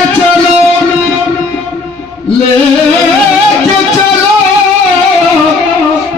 کے چلو، لے کے چلو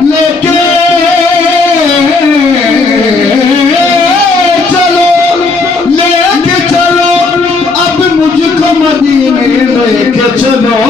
لے کے چلو لے کے چلو اب مجھ کو مدینے لے کے چلو۔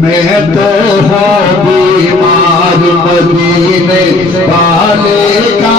میں تو ہاں ہوں بیمار مدینے والے کا،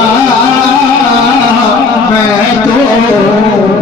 میں تو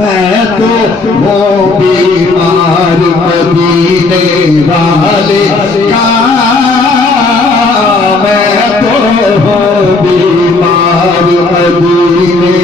میں تو ہوں بیمار مدینے والے کا میں تو ہوں بیمار مدینے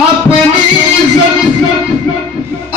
اپنی عزت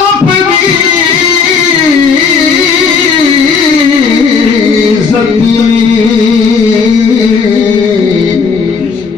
اپنی عزت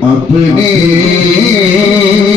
اپنی اپنی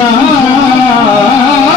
نشان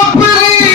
اپنی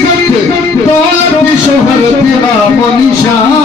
عزت شہرت نام و نشان۔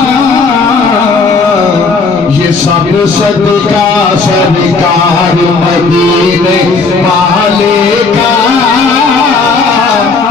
یہ سب صدقہ سرکار مدینے والے کا۔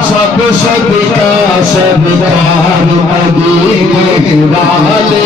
سب صدقہ سرکار مدینے والے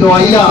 دعائیہ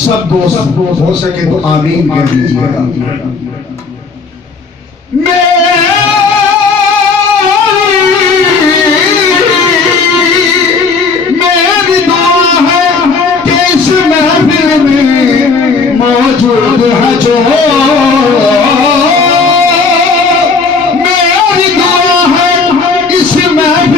سب دوست ہو سکے تو آمین کر دیجیے گا۔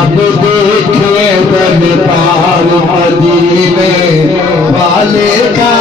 یہ سب دیکھے دربار مدینے والے کا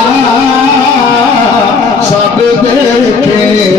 سب دیکھے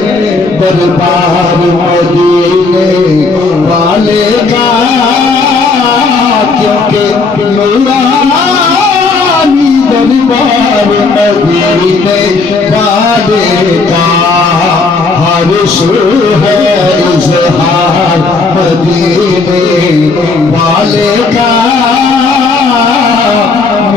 دربار مدینے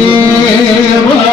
Shiva,